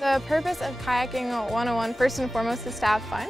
The purpose of Kayaking 101 first and foremost is to have fun.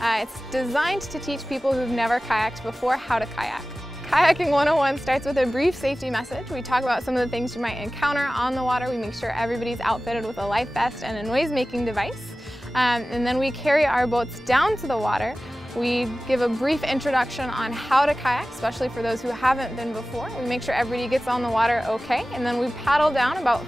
Uh, it's designed to teach people who've never kayaked before how to kayak. Kayaking 101 starts with a brief safety message. We talk about some of the things you might encounter on the water. We make sure everybody's outfitted with a life vest and a noise-making device. Um, and then we carry our boats down to the water. We give a brief introduction on how to kayak, especially for those who haven't been before. We make sure everybody gets on the water okay, and then we paddle down about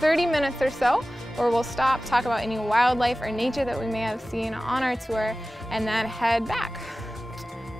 30 minutes or so, where we'll stop, talk about any wildlife or nature that we may have seen on our tour, and then head back.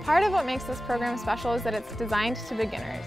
Part of what makes this program special is that it's designed to beginners.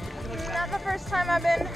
Not the first time I've been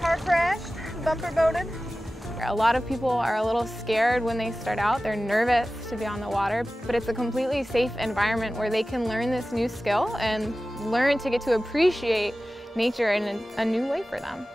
car crashed, bumper boated. A lot of people are a little scared when they start out. They're nervous to be on the water, but it's a completely safe environment where they can learn this new skill and learn to get to appreciate nature in a, a new way for them.